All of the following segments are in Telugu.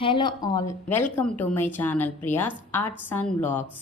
Hello all welcome to my channel Priya's arts and blogs.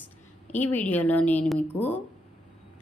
ఈ వీడియోలో నేను మీకు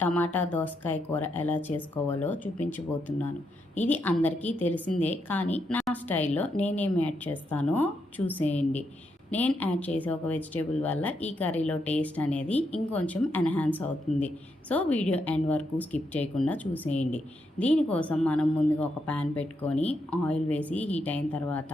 టమాటా దోసకాయ కూర ఎలా చేసుకోవాలో చూపించబోతున్నాను. ఇది అందరికీ తెలిసిందే కానీ నా స్టైల్లో నేనేం యాడ్ చేస్తానో చూసేయండి. నేను యాడ్ చేసే ఒక వెజిటేబుల్ వల్ల ఈ కర్రీలో టేస్ట్ అనేది ఇంకొంచెం ఎన్హాన్స్ అవుతుంది. సో వీడియో ఎండ్ వరకు స్కిప్ చేయకుండా చూసేయండి. దీనికోసం మనం ముందుగా ఒక ప్యాన్ పెట్టుకొని ఆయిల్ వేసి హీట్ అయిన తర్వాత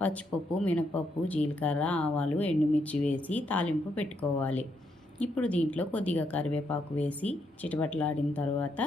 పచ్చిపప్పు మినపప్పు జీలకర్ర ఆవాలు ఎండుమిర్చి వేసి తాలింపు పెట్టుకోవాలి. ఇప్పుడు దీంట్లో కొద్దిగా కరివేపాకు వేసి చిటపట్లాడిన తర్వాత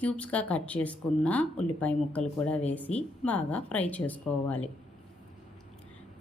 క్యూబ్స్గా కట్ చేసుకున్న ఉల్లిపాయ ముక్కలు కూడా వేసి బాగా ఫ్రై చేసుకోవాలి.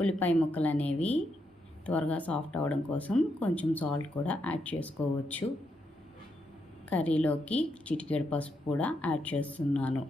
ఉల్లిపాయ ముక్కలు అనేవి త్వరగా సాఫ్ట్ అవ్వడం కోసం కొంచెం సాల్ట్ కూడా యాడ్ చేసుకోవచ్చు. కర్రీలోకి చిటికెడు పసుపు కూడా యాడ్ చేస్తున్నాను.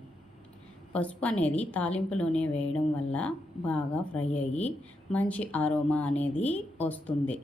పసుపు అనేది తాలింపులోనే వేయడం వల్ల బాగా ఫ్రై అయ్యి మంచి అరోమా అనేది వస్తుంది.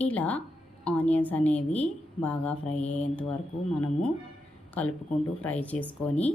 ఇలా ఆనియన్స్ అనేవి బాగా ఫ్రై అయ్యేంత వరకు మనము కలుపుకుంటూ ఫ్రై చేసుకొని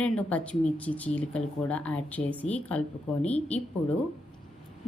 రెండు పచ్చిమిర్చి చీలికలు కూడా యాడ్ చేసి కలుపుకొని ఇప్పుడు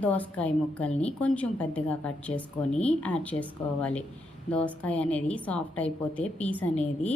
దోసకాయ ముక్కల్ని కొంచెం పెద్దగా కట్ చేసుకొని యాడ్ చేసుకోవాలి. దోసకాయ అనేది సాఫ్ట్ అయిపోతే పీస్ అనేది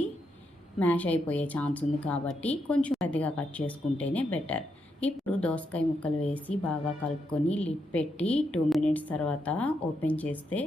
మ్యాష్ అయిపోయే ఛాన్స్ ఉంది కాబట్టి కొంచెం పెద్దగా కట్ చేసుకుంటేనే బెటర్. ఇప్పుడు దోసకాయ ముక్కలు వేసి బాగా కలుపుకొని లిడ్ పెట్టి టూ మినిట్స్ తర్వాత ఓపెన్ చేస్తే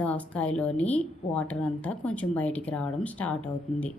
దోసకాయలోని వాటర్ అంతా కొంచెం బయటికి రావడం స్టార్ట్ అవుతుంది.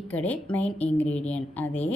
ఇక్కడే మెయిన్ ఇంగ్రీడియంట్ అదే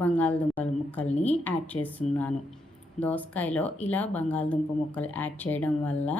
బంగాళదుంపల ముక్కల్ని యాడ్ చేస్తున్నాను. దోసకాయలో ఇలా బంగాళదుంప ముక్కలు యాడ్ చేయడం వల్ల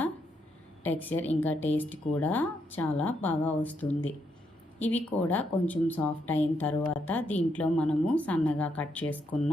టెక్స్చర్ ఇంకా టేస్ట్ కూడా చాలా బాగా వస్తుంది. ఇవి కూడా కొంచెం సాఫ్ట్ అయిన తర్వాత దీంట్లో మనము సన్నగా కట్ చేసుకున్న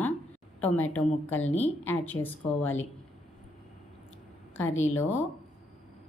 టొమాటో ముక్కల్ని యాడ్ చేసుకోవాలి. కర్రీలో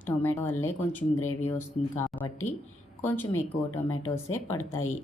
టొమాటో వల్లే కొంచెం గ్రేవీ వస్తుంది కాబట్టి కొంచెం ఎక్కువ టొమాటోసే పడతాయి.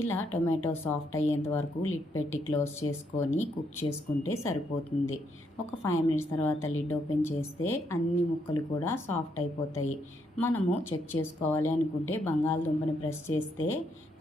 ఇలా టొమాటో సాఫ్ట్ అయ్యేంత వరకు లిడ్ పెట్టి క్లోజ్ చేసుకొని కుక్ చేసుకుంటే సరిపోతుంది. ఒక ఫైవ్ మినిట్స్ తర్వాత లిడ్ ఓపెన్ చేస్తే అన్ని ముక్కలు కూడా సాఫ్ట్ అయిపోతాయి. మనము చెక్ చేసుకోవాలి అనుకుంటే బంగాళదుంపని ప్రెస్ చేస్తే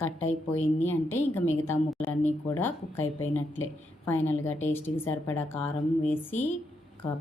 కట్ అయిపోయింది అంటే ఇంకా మిగతా ముక్కలన్నీ కూడా కుక్ అయిపోయినట్లే. ఫైనల్గా టేస్ట్కి సరిపడా కారం వేసి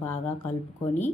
బాగా కలుపుకొని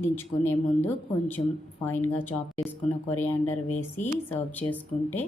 దించుకునే ముందు కొంచెం ఫైన్గా చాప్ చేసుకున్న కొరియాండర్ వేసి సర్వ్ చేసుకుంటే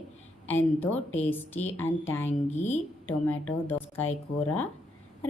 ఎంతో టేస్టీ అండ్ ట్యాంగీ టొమాటో దోసకాయ కూర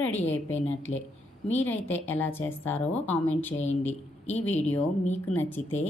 రెడీ అయిపోయినట్లే. మీరైతే ఎలా చేస్తారో కామెంట్ చేయండి. ఈ వీడియో మీకు నచ్చితే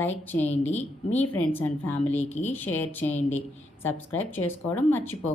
లైక్ చేయండి. మీ ఫ్రెండ్స్ అండ్ ఫ్యామిలీకి షేర్ చేయండి. సబ్స్క్రైబ్ చేసుకోవడం మర్చిపో